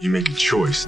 you make a choice,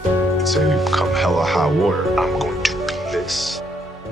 say, come hell or high water, I'm going to be this,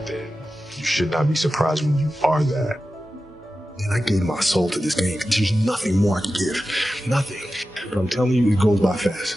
then you should not be surprised when you are that. And I gave my soul to this game. There's nothing more I can give. Nothing. But I'm telling you, it goes by fast.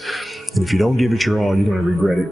And if you don't give it your all, you're going to regret it.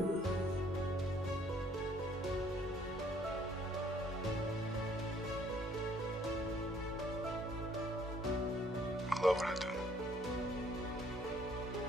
I love what I do.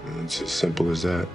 And it's as simple as that.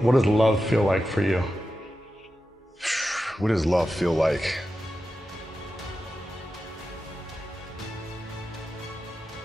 What does love feel like for you? What does love feel like?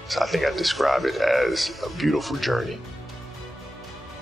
So I think I describe it as a beautiful journey.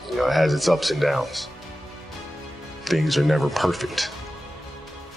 You know, it has its ups and downs. Things are never perfect.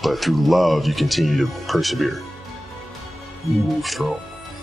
But through love, you continue to persevere. You move through.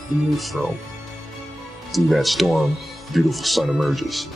You move through. Through that storm, beautiful sun emerges.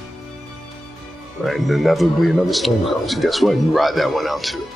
Right? And inevitably another storm comes. And guess what? You ride that one out too.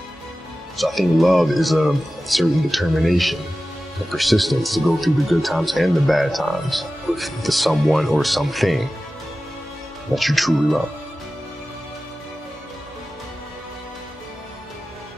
So I think love is a certain determination, a persistence to go through the good times and the bad times with the someone or something that you truly love.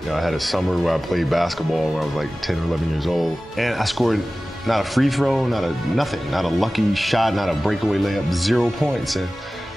You know, I had a summer where I played basketball when I was like 10 or 11 years old, and I scored not a free throw, not a nothing, not a lucky shot, not a breakaway layup, zero points. And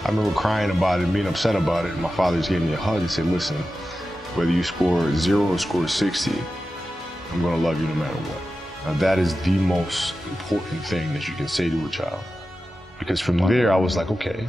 I remember crying about it and being upset about it. And my father just gave me a hug and said, "Listen, whether you score zero or score 60, I'm gonna love you no matter what." Now that is the most important thing that you can say to a child, because from there I was like, okay,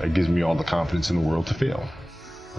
that gives me all the confidence in the world to fail.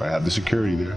I have the security there.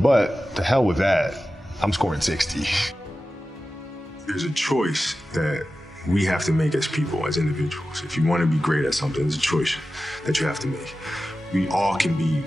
But to hell with that, I'm scoring 60. There's a choice that we have to make as people, as individuals. If you want to be great at something, there's a choice that you have to make. We all can be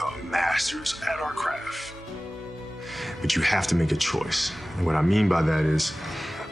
uh, masters at our craft, but you have to make a choice. And what I mean by that is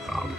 um,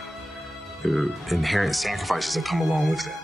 the inherent sacrifices that come along with that.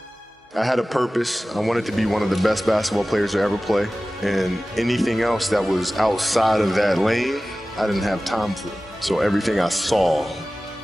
I had a purpose. I wanted to be one of the best basketball players to ever play. And anything else that was outside of that lane, I didn't have time for. So everything I saw,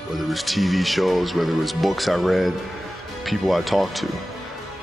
whether it was TV shows, whether it was books I read, people I talked to,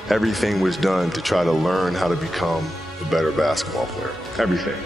everything was done to try to learn how to become a better basketball player. Everything.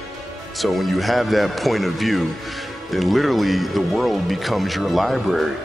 So when you have that point of view, then literally the world becomes your library.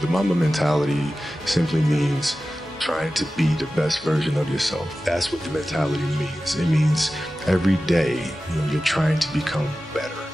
The Mamba mentality simply means trying to be the best version of yourself. That's what the mentality means. It means every day you know, you're trying to become better.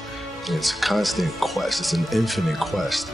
And it's a constant quest. It's an infinite quest.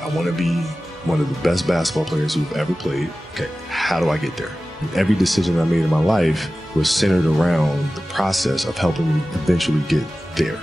I want to be one of the best basketball players who've ever played. Okay, how do I get there? Every decision I made in my life was centered around the process of helping me eventually get there.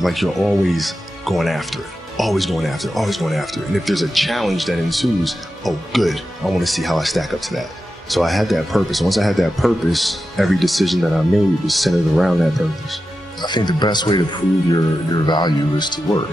Like you're always going after it always going after it, always going after it. And if there's a challenge that ensues, oh, good, I want to see how I stack up to that. So I had that purpose. Once I had that purpose, every decision that I made was centered around that purpose. I think the best way to prove your, your value is to work,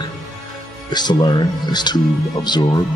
is to learn, is to absorb,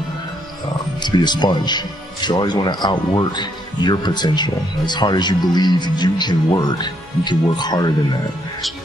um, to be a sponge. You always want to outwork your potential. As hard as you believe you can work, you can work harder than that.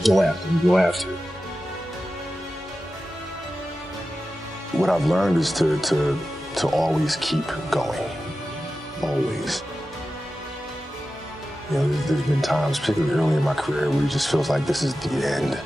Go after it, go after it. what I've learned is to to to always keep going, always. You know, there's, been times, particularly early in my career, where it just feels like this is the end.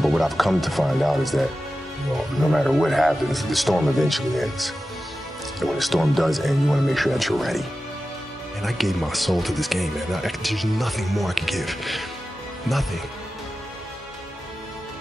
But what I've come to find out is that, you know, no matter what happens, the storm eventually ends. And when the storm does end, you want to make sure that you're ready. And I gave my soul to this game, man. I, there's nothing more I could give. Nothing.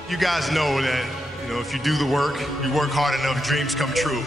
You guys know that you know, if you do the work, you work hard enough, dreams come true.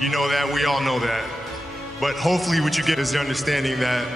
You know that, we all know that. But hopefully what you get is the understanding that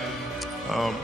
um,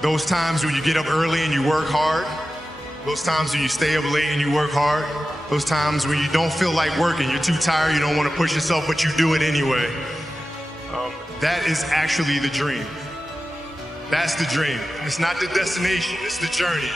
those times when you get up early and you work hard, those times when you stay up late and you work hard, those times when you don't feel like working, you're too tired, you don't want to push yourself, but you do it anyway. Um, that is actually the dream. That's the dream. It's not the destination, it's the journey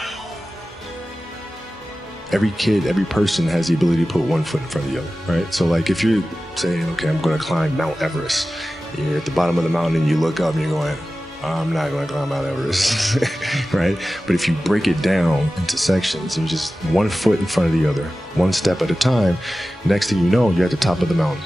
every kid, every person has the ability to put one foot in front of the other, right? So like if you're saying, okay, I'm going to climb Mount Everest, you're at the bottom of the mountain and you look up and you're going, I'm not going to climb Mount Everest, right? But if you break it down into sections and just one foot in front of the other, one step at a time, next thing you know, you're at the top of the mountain.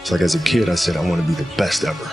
It's like as a kid, I said, I want to be the best ever.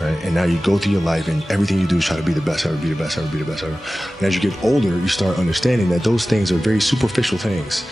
Right? And now you go through your life and everything you do is try to be the best ever, be the best ever, be the best ever. And as you get older, you start understanding that those things are very superficial things.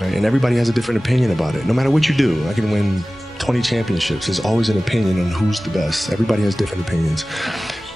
Right? And everybody has a different opinion about it. No matter what you do, I can win 20 championships. There's always an opinion on who's the best. Everybody has different opinions.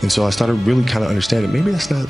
And so I started really kind of understanding maybe that's not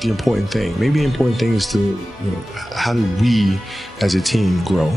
the important thing. Maybe the important thing is to, you know, how do we as a team grow?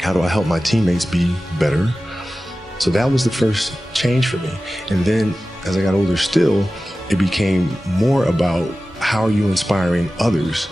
How do I help my teammates be better? So that was the first change for me. And then as I got older still, it became more about how are you inspiring others,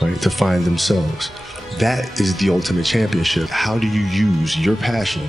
right, to find themselves. That is the ultimate championship. How do you use your passion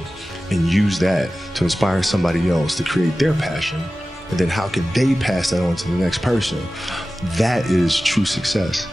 and use that to inspire somebody else to create their passion? And then how can they pass that on to the next person? That is true success.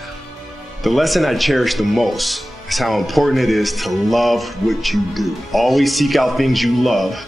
The lesson I cherish the most is how important it is to love what you do. Always seek out things you love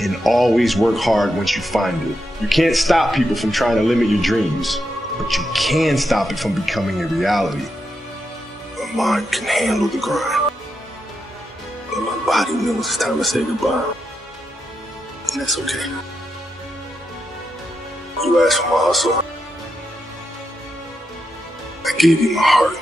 and always work hard once you find it. You can't stop people from trying to limit your dreams, but you can stop it from becoming a reality. Mind can handle the grind, but my body knows it's time to say goodbye. And that's okay. You asked for my hustle. I gave you my heart.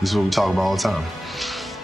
This is what we talk about all the time.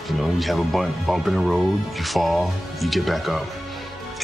You know, you have a bump, bump in the road, you fall, you get back up,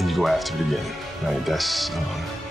and you go after it again. Right? That's um,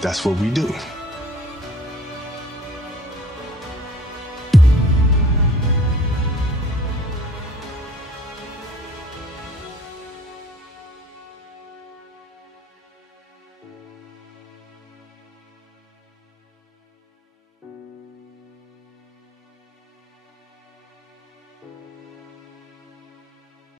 that's what we do.